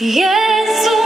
Yes.